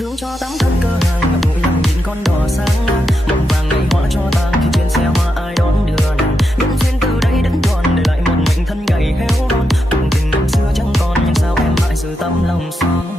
thương cho tấm thân cơ hàng ngậm ngùi nằm nhìn con đò sáng ngang. Mộng vàng ngày hóa cho tàn khi trên xe hoa ai đón đưa nàng. Nhân duyên từ đây đến tròn để lại một mình thân gầy héo non cùng tình năm xưa chẳng còn, nhưng sao em lại sự tấm lòng son?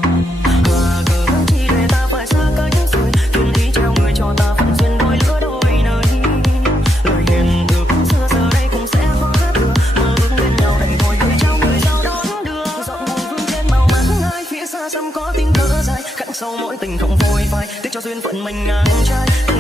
Xăm có tiếng thở dài, khắc sâu mỗi tình không phôi phai tiếc cho duyên phận mình ngang trai.